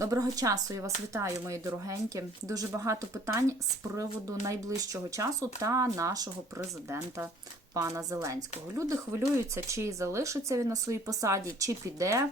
Доброго часу, я вас вітаю, мої дорогенькі. Дуже багато питань з приводу найближчого часу та нашого президента пана Зеленського. Люди хвилюються, чи залишиться він на своїй посаді, чи піде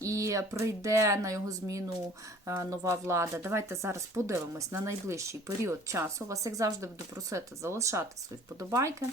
і прийде на його зміну е, нова влада. Давайте зараз подивимось на найближчий період часу. Вас, як завжди, буду просити залишати свої вподобайки.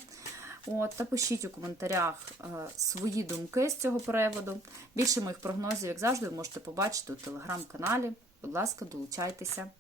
От, та пишіть у коментарях е, свої думки з цього приводу. Більше моїх прогнозів, як завжди, ви можете побачити у телеграм-каналі. Будь ласка, долучайтеся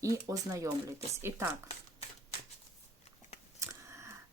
і ознайомлюйтесь. І так,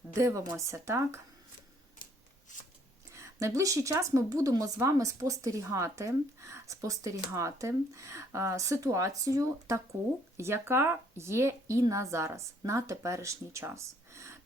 дивимося, так. Найближчий час ми будемо з вами спостерігати, спостерігати е, ситуацію таку, яка є і на зараз, на теперішній час.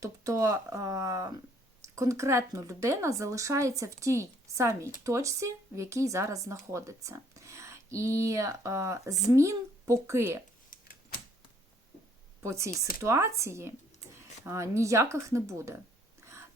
Тобто е, конкретно людина залишається в тій самій точці, в якій зараз знаходиться. І е, змін поки по цій ситуації ніяких не буде.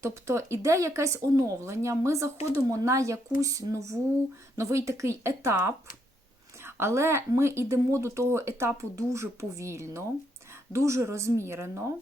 Тобто іде якесь оновлення, ми заходимо на якусь нову, новий такий етап, але ми йдемо до того етапу дуже повільно, дуже розмірено.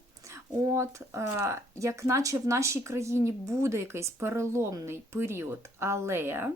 От, е, як наче в нашій країні буде якийсь переломний період, але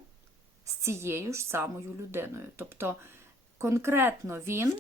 з цією ж самою людиною. Тобто, конкретно він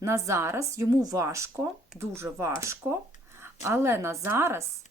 на зараз, йому важко, дуже важко, але на зараз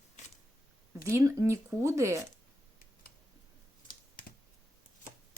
він нікуди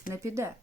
не піде.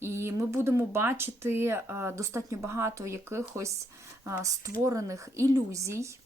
І ми будемо бачити е, достатньо багато якихось е, створених ілюзій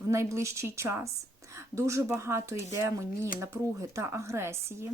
в найближчий час. Дуже багато йде мені напруги та агресії.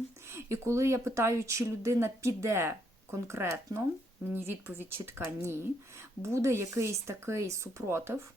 І коли я питаю, чи людина піде конкретно, мені відповідь чітка ні. Буде якийсь такий супротив.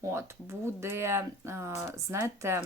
От, буде, е, знаєте,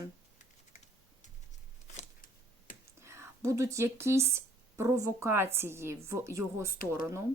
будуть якісь провокації в його сторону,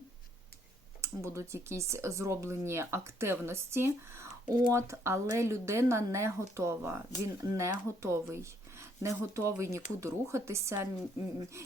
будуть якісь зроблені активності. От, але людина не готова. Він не готовий. Не готовий нікуди рухатися,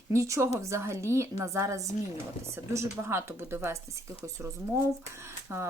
нічого взагалі на зараз змінюватися. Дуже багато буде вестись якихось розмов,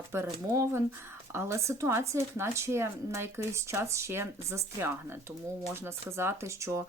перемовин, але ситуація, як наче на якийсь час ще застрягне. Тому можна сказати, що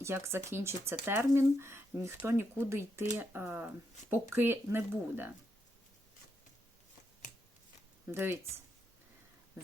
як закінчиться термін, ніхто нікуди йти поки не буде. Дивіться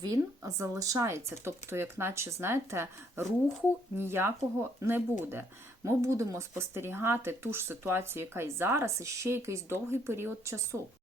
він залишається. Тобто, як наче, знаєте, руху ніякого не буде. Ми будемо спостерігати ту ж ситуацію, яка й зараз, і ще якийсь довгий період часу.